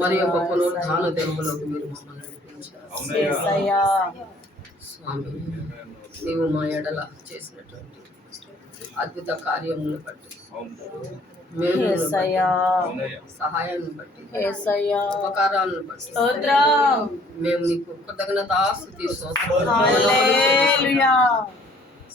మరి యొక్క పునరుద్ధాన దినములోకి మీరు మమ్మల్ని నడిపించారు. యేసయ్యా స్వామి నీవు మా ఎడల చేసినటువంటి అద్భుత కార్యములను బట్టి సహాయాన్ని బట్టి యేసయ్యా ఉపకారాలను బట్టి. స్తోత్రం. మేము నీకు కృతజ్ఞత హల్లెలూయా.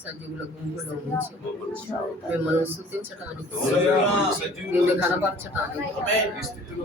సజీవుల గుంపులో ఉంచి మిమ్మల్ని స్థుతించడానికి నిన్ను కనపరచడానికి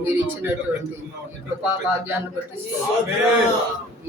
మీరు ఇచ్చినటువంటి కృపా భాగ్యాన్ని బట్టి.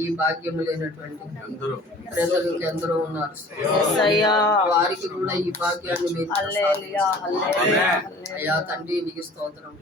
ఈ భాగ్యం లేనటువంటి ప్రజలు ఇంకెందరో ఉన్నారు. యేసయ్యా వారికి కూడా ఈ భాగ్యాన్ని మీరు హల్లెలూయా హల్లెలూయా అయ్యా తండ్రి నీకు స్తోత్రం.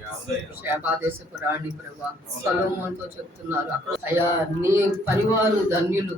శాపాదేశపు రాణి ప్రభా. సలోమోన్తో చెప్తున్నారు. అయ్యా నీ పనివారు ధన్యులు.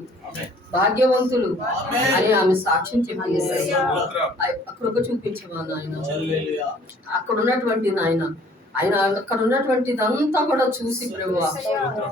భాగ్యవంతులు అని ఆమె సాక్ష్యం చెప్పింది కృప చూపించమా నాయన? అక్కడ ఉన్నటువంటి నాయన ఆయన అక్కడ ఉన్నటువంటిదంతా కూడా చూసి ప్రభు.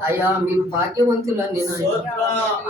అయ్యా మీరు భాగ్యవంతులని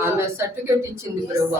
ఆమె సర్టిఫికేట్ ఇచ్చింది ప్రభు.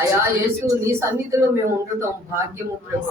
అయ్యా యేసు నీ సన్నిధిలో మేము ఉండటం భాగ్యము ప్రభు.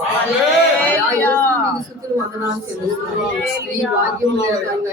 వందనాలు చెల్లిస్తున్నాం. ఈ భాగ్యం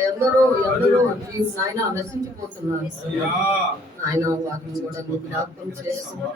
ఎందరో ఎందరో నాయన నశించిపోతున్నారు. ఆయన వారిని కూడా జ్ఞాపకం చేసుకుని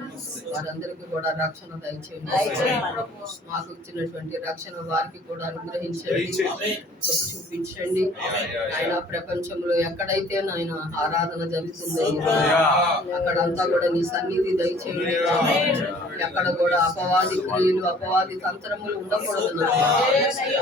వారందరికీ కూడా రక్షణ దయచేయండి. మాకు ఇచ్చినటువంటి రక్షణ వారికి కూడా అనుగ్రహించండి. చూపించండి. ఆయన ప్రపంచంలో ఎక్కడైతే నాయన ఆరాధన జరుగుతుందో అక్కడంతా కూడా నీ సన్నిధి దయచేయండి. ఎక్కడ కూడా అపవాది క్రియలు అపవాది తంత్రములు ఉండకూడదు.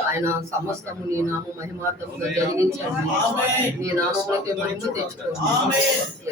ఆయన సమస్తము నీ నామ మహిమార్థముగా జరిగించండి. నీ నామములకే మహిమ తెచ్చుకోండి.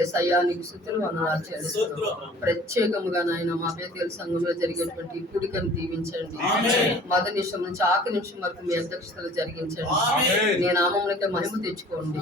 ఏసయ్యా నీకు వందనాలు చేస్తున్నాం ప్రత్యేకముగా నాయన మా బేతేలు సంఘంలో జరిగేటువంటి కూడికను దీవించండి. మద నిమిషం నుంచి ఆఖరి నిమిషం వరకు మీ అధ్యక్షతలు జరిగించండి. నీ నామములకే మహిమ తెచ్చుకోండి.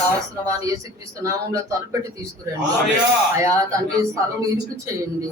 కావలసిన వారిని యేసుక్రీస్తు నామంలో తలపెట్టి తీసుకురండి. అయా తండ్రి స్థలం ఇరుకు చేయండి.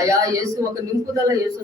అయా యేసు ఒక నింపుదల యేసు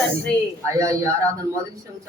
తండ్రి. అయ్యా ఈ ఆరాధన మొదటి నుంచి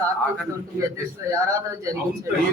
ఆరాధన జరిగించండి.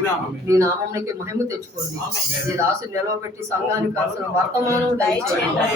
నీ నామంలోకి మహిమ తెచ్చుకోండి. నీ దాసు నిలవబెట్టి సంఘానికి కావాల్సిన వర్తమానం దయచేయండి.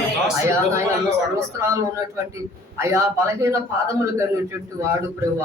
అయా నాయన సర్వస్త్రాలు ఉన్నటువంటి అయా బలహీన పాదములు కలిగినటువంటి వాడు ప్రభు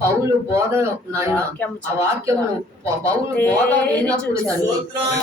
పౌలు బోధ నాయన ఆ వాక్యమును ప- పౌలు బోధ విన్నప్పుడు తండ్రి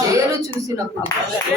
పేరు చూసినప్పుడు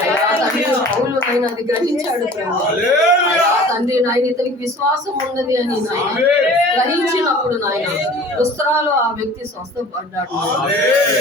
అయా తండ్రి పౌలు నాయన అది గ్రహించాడు ప్రభు అయా తండ్రి నాయన ఇతనికి విశ్వాసం ఉన్నది అని నాయన గ్రహించినప్పుడు నాయన వస్త్రాలు ఆ వ్యక్తి స్వస్థపడ్డాడు.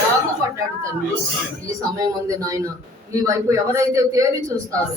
బాగుపడ్డాడు తండ్రి. ఈ సమయం ఉంది నాయన. నీ వైపు ఎవరైతే తేరి చూస్తారు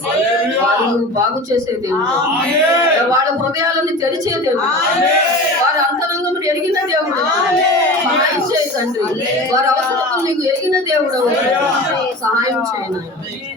నువ్వు బాగు చేసే దేవుడు. వాళ్ళ హృదయాలను తెరిచే దేవుడు. వారి అంతరంగమును ఎరిగిన దేవుడు. సహాయం చేయ తండ్రి. వారి అవసరం నీకు ఎరిగిన దేవుడు సహాయం చేయ నాయన.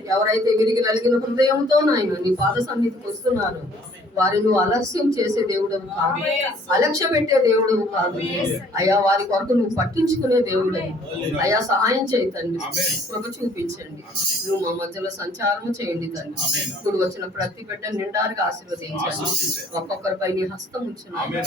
ఎవరైతే విరిగి నలిగిన హృదయంతో నాయన నీ పాద సన్నిధికి వస్తున్నారు వారిని అలస్యం చేసే దేవుడవు కాదు. అలక్ష్య పెట్టే దేవుడవు కాదు. అయ్యా వారి కొరకు నువ్వు పట్టించుకునే దేవుడవు. అయ్యా సహాయం చేయి తండ్రి. కృప చూపించండి. నువ్వు మా మధ్యలో సంచారం చేయండి తండ్రి. ఇప్పుడు వచ్చిన ప్రతి బిడ్డ నిండారుగా ఆశీర్వదించండి. ఒక్కొక్కరిపై నీ హస్తం ఉంచున్నాయి.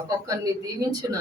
ఒక్కొక్కరిని దీవించిన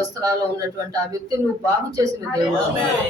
వస్త్రాల్లో ఉన్నటువంటి ఆ వ్యక్తి నువ్వు బాగు చేసిన దేవుడు.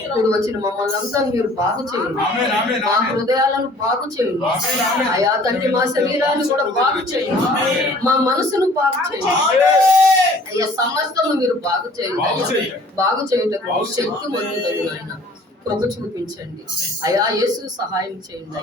ఇప్పుడు వచ్చిన మమ్మల్ని అంతా మీరు బాగు చేయండి. మా హృదయాలను బాగు చేయండి. అయా తండ్రి మా శరీరాన్ని కూడా బాగు చేయండి. మా మనసును బాగు చేయండి. అయ్యా సమస్తము మీరు బాగు చేయండి. బాగు చేయటకు శక్తి పొందుతుంది నాయన. కృప చూపించండి. అయా యేసు సహాయం చేయండి.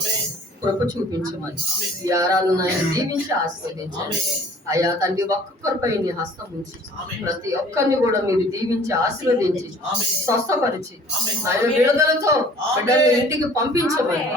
కృప చూపించమని. ఆరాధన ఆయన దీవించి ఆశీర్వదించండి. అయా తండ్రి ఒక్కొక్కరిపై నీ హస్తం ఉంచి. ప్రతి ఒక్కరిని కూడా మీరు దీవించి ఆశీర్వదించి స్వస్థపరిచి. ఆయన విడుదలతో బిడ్డల్ని ఇంటికి పంపించమని.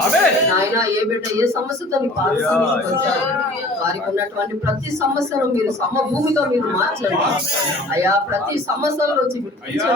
నాయన ఏ బిడ్డ ఏ సమస్యతో వారికి ఉన్నటువంటి ప్రతి సమస్యను మీరు సమభూమితో మీరు మార్చండి. అయా ప్రతి సమస్యల నుంచి అయ్యా.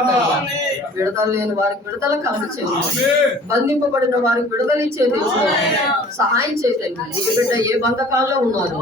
విడుదల లేని వారికి విడుదల కలగచేయండి బంధింపబడిన వారికి విడుదల ఇచ్చే దేవుడు సహాయం చేయండి. ఏ బిడ్డ ఏ బంధకాల్లో ఉన్నారు?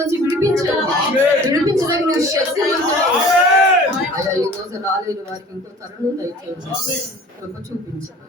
ఆ బంధకాలన్నిటిలోంచి విడిపించండి విడిపించదగిన శక్తి అయ్యా ఈ రోజు రాలేని వారికి ఇంకో తరుణం దయచేయండి. కృప చూపించండి.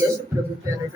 యేసు ప్రభు పేరు